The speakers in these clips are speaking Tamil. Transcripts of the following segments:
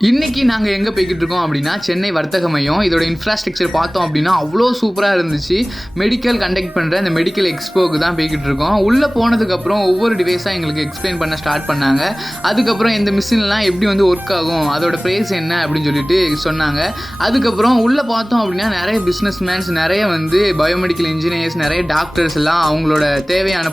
இன்னைக்கு நாங்கள் எங்கே போய்கிட்டு இருக்கோம் அப்படின்னா சென்னை வர்த்தக மையம். இதோட இன்ஃப்ராஸ்ட்ரக்சர் பார்த்தோம் அப்படின்னா அவ்வளோ சூப்பராக இருந்துச்சு. மெடிக்கல் கண்டக்ட் பண்ணுற இந்த மெடிக்கல் எக்ஸ்போக்கு தான் போய்கிட்டு இருக்கோம். உள்ளே போனதுக்கப்புறம் ஒவ்வொரு டிவைஸாக எங்களுக்கு எக்ஸ்பிளைன் பண்ண ஸ்டார்ட் பண்ணாங்க. அதுக்கப்புறம் இந்த மிஷின்லாம் எப்படி வந்து ஒர்க் ஆகும் அதோட ப்ரைஸ் என்ன அப்படின்னு சொல்லிட்டு சொன்னாங்க. அதுக்கப்புறம் உள்ளே பார்த்தோம் அப்படின்னா நிறைய பிஸ்னஸ் மேன்ஸ் நிறைய வந்து பயோமெடிக்கல் இன்ஜினியர்ஸ் நிறைய டாக்டர்ஸ் எல்லாம் அவங்களோட தேவையான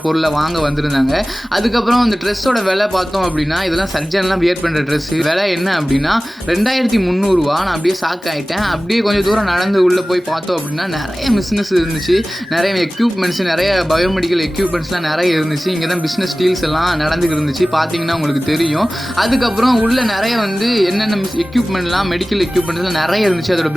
பொருளை வாங்க வந்திருந்தாங்க. அதுக்கப்புறம் இந்த ட்ரெஸ்ஸோட விலை பார்த்தோம் அப்படின்னா இதெல்லாம் சர்ஜன்லாம் வியர் பண்ணுற ட்ரெஸ் விலை என்ன அப்படின்னா ரெண்டாயிரத்தி முந்நூறுரூவா நான் அப்படியே ஷாக் ஆகிட்டேன் அப்படியே கொஞ்சம் தூரம் நடந்து உள்ளே போய் பார்த்தோம் அப்படின்னா நிறைய பிஸ்னஸ் இருந்துச்சு. நிறைய எக்யூப்மெண்ட்ஸ் நிறைய பயோமெடிக்கல் எக்யூப்மெண்ட்ஸ்லாம் நிறைய இருந்துச்சு. இங்கே தான் பிஸ்னஸ் டீல்ஸ் எல்லாம் நடந்துக்கிட்டு இருந்துச்சு. பார்த்தீங்கன்னா உங்களுக்கு தெரியும். அதுக்கப்புறம் உள்ளே நிறைய வந்து என்னென்ன எக்யூப்மெண்ட்லாம் மெடிக்கல் எக்யூப்மெண்ட்ஸ்லாம் நிறைய இருந்துச்சு. அதோட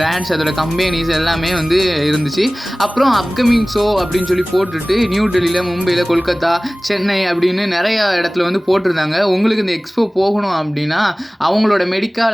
பிராண்ட்ஸ் அதோட கம்பெனிஸ் எல்லாமே வந்து இருந்துச்சு. அப்புறம் அப்கமிங் ஷோ அப்படின்னு சொல்லி போட்டுட்டு நியூ டெல்லியில் மும்பையில் கொல்கத்தா சென்னை அப்படின்னு நிறைய இடத்துல வந்து போட்டிருந்தாங்க. உங்களுக்கு இந்த எக்ஸ்போ போகணும் அப்படின்னா அவங்களோட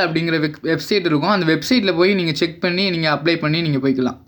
அப்படிங்கிற வெப் வெப்சைட் இருக்கும். அந்த வெப்சைட்டில் போய் நீங்கள் செக் பண்ணி நீங்கள் அப்ளை பண்ணி நீங்கள் போய்க்கலாம்.